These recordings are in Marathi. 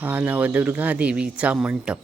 हा नवदुर्गा देवीचा मंडप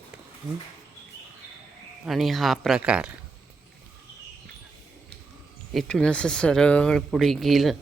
आणि हा प्रकार. इथून असं सरळ पुढे गेलं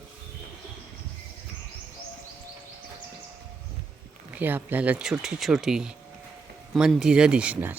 की आपल्याला छोटी छोटी मंदिरं दिसणार.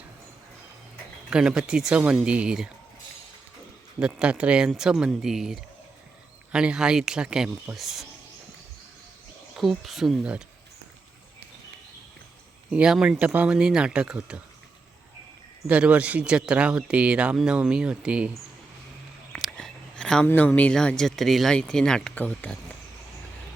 गणपतीचं मंदिर दत्तात्रयांचं मंदिर आणि हा इथला कॅम्पस. खूप सुंदर. या मंडपामध्ये नाटक होतं. दरवर्षी जत्रा होते रामनवमी होते. रामनवमीला जत्रेला इथे नाटकं होतात.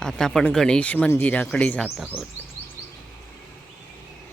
आता आपण गणेश मंदिराकडे जात आहोत.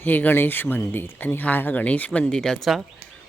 हे गणेश मंदिर आणि हा गणेश मंदिराचा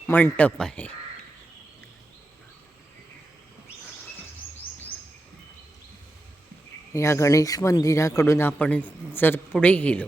मंडप आहे. या गणेश मंदिराकडून आपण जर पुढे गेलो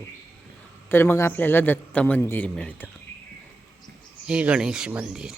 तर मग आपल्याला दत्त मंदिर मिळतं. हे गणेश मंदिर.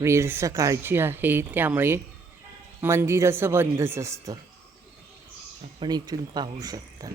वेळ सकाळची आहे त्यामुळे मंदिर असं बंदच असतं. आपण इथून पाहू शकता.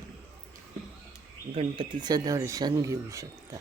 गणपतीचं दर्शन घेऊ शकता.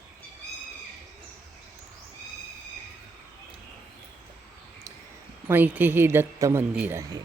मग इथे हे दत्त मंदिर आहे.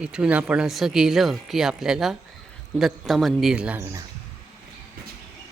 इथून आपण असं गेलं की आपल्याला दत्त मंदिर लागणार.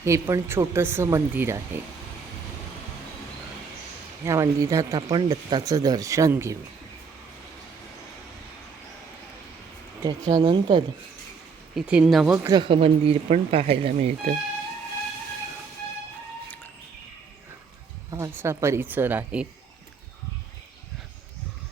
हे पण छोटंसं मंदिर आहे. ह्या मंदिरात आपण दत्ताचं दर्शन घेऊ. त्याच्यानंतर इथे नवग्रह मंदिर पण पाहायला मिळतं. हा असा परिसर आहे.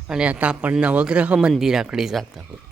आणि आता आपण नवग्रह मंदिराकडे जात आहोत.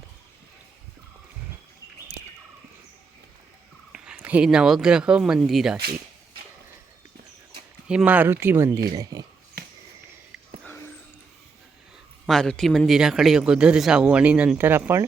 हे नवग्रह मंदिर आहे. हे मारुती मंदिर आहे. मारुती मंदिराकडे अगोदर जाऊ आणि नंतर आपण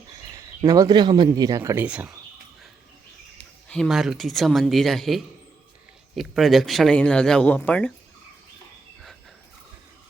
नवग्रह मंदिराकडे जाऊ. हे मारुतीचं मंदिर आहे. एक प्रदक्षिणेला जाऊ आपण.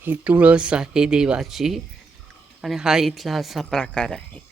ही तुळस आहे देवाची आणि हा इथला असा प्रकार आहे.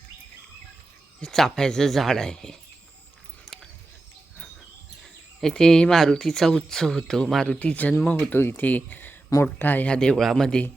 हे चाफ्याचं झाड आहे. इथे मारुतीचा उत्सव होतो. मारुती जन्म होतो इथे मोठा ह्या देवळामध्ये.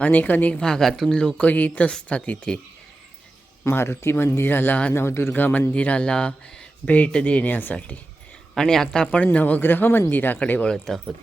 अनेक अनेक भागातून लोक येत असतात इथे. मारुती मंदिराला नवदुर्गा मंदिराला भेट देण्यासाठी. आणि आता आपण नवग्रह मंदिराकडे वळत आहोत.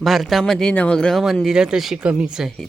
भारतामध्ये नवग्रह मंदिरं तशी कमीच आहेत.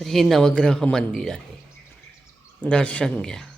तर हे नवग्रह मंदिर आहे. दर्शन घ्या.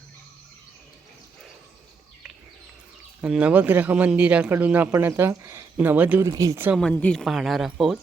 नवग्रह मंदिराकडून आपण आता नवदुर्गीचं मंदिर पाहणार आहोत.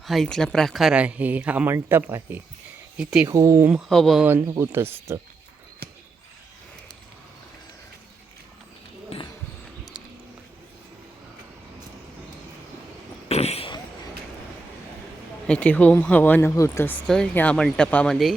हा इथला प्रकार आहे हा मंडप आहे. इथे होम हवन होत असतं. इथे होम हवन होत असतं ह्या मंडपामध्ये.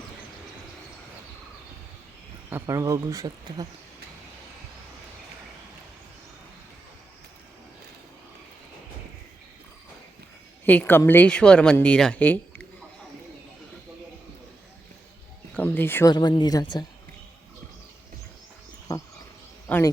आपण बघू शकता. हे कमलेश्वर मंदिर आहे. कमलेश्वर मंदिराचं. हां आणि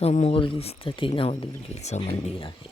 समोर दिसतं ते नवदुर्गेचं मंदिर आहे.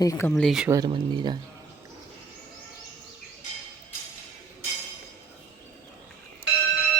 हे कमलेश्वर मंदिर आहे.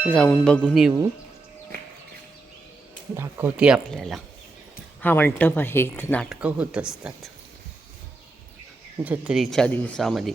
जाऊन बघून येऊ. दाखवते आपल्याला. हा मंडप आहे इथं नाटकं होत असतात. जत्रेच्या दिवसामध्ये.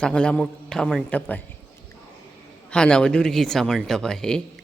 चांगला मोठा मंडप आहे. हा नवदुर्गीचा मंडप आहे.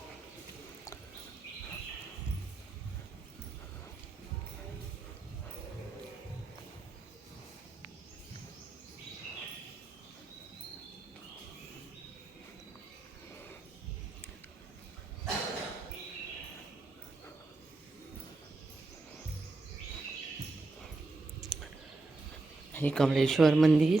हे कमलेश्वर मंदिर.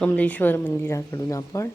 कमलेश्वर मंदिराकडून आपण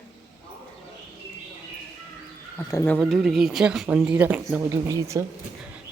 आता नवदुर्गीच्या मंदिरात नवदुर्गीचं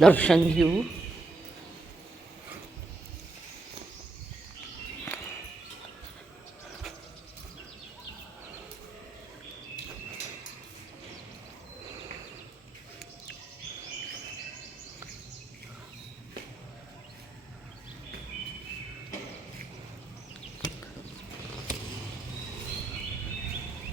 दर्शन घेऊ.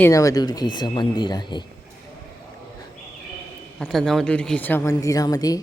हे नवदुर्गीचं मंदिर आहे. आता नवदुर्गीच्या मंदिरामध्ये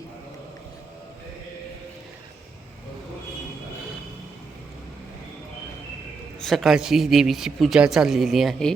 सकाळची देवीची पूजा चाललेली आहे.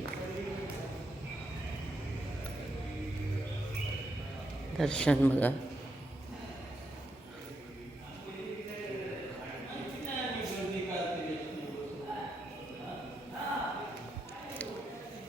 दर्शन बघा.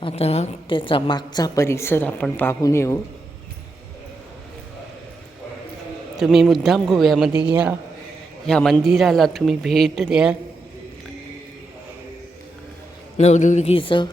आता त्याचा मागचा परिसर आपण पाहून येऊ. तुम्ही मुद्दाम गोव्यामध्ये या. ह्या मंदिराला तुम्ही भेट द्या. नवदुर्गीचं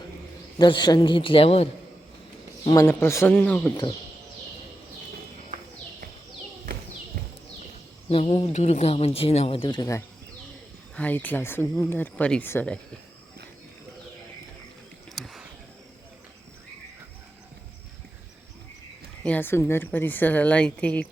दर्शन घेतल्यावर मन प्रसन्न होतं. नवदुर्गा म्हणजे नवदुर्गा. आहे हा इथला सुंदर परिसर आहे. या सुंदर परिसराला इथे एक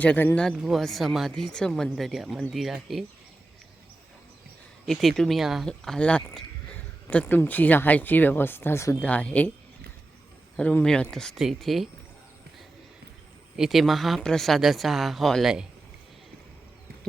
जगन्नाथ बुवा समाधीचं मंदिर मंदिर आहे. इथे तुम्ही आ आलात तर तुमची राहायची व्यवस्थासुद्धा आहे. रूम मिळत असते इथे. इथे महाप्रसादाचा हा हॉल आहे.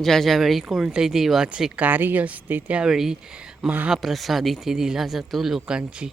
ज्या ज्यावेळी कोणत्याही देवाचे कार्य असते त्यावेळी महाप्रसाद इथे दिला जातो. लोकांची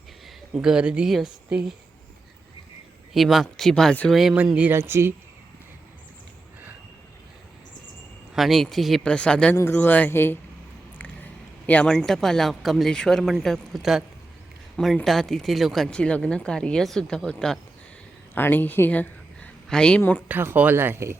गर्दी असते. ही मागची बाजू आहे मंदिराची. आणि इथे हे प्रसादनगृह आहे. या मंडपाला कमलेश्वर मंडप होतात. म्हणतात इथे लोकांची लग्न कार्यसुद्धा होतात. आणि ही हाही मोठा हॉल आहे.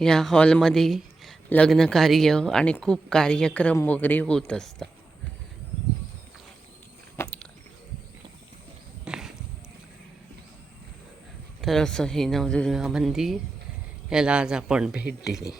या हॉलमध्ये लग्न कार्य आणि खूप कार्यक्रम वगैरे होत असतात. तर असं हे नवदुर्गा मंदिर याला आज आपण भेट दिली.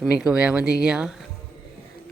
तुम्ही गोव्यामध्ये या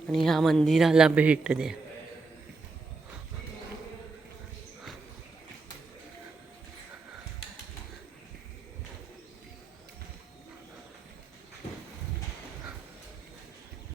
आणि ह्या मंदिराला भेट द्या.